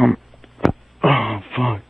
come. Oh, fuck.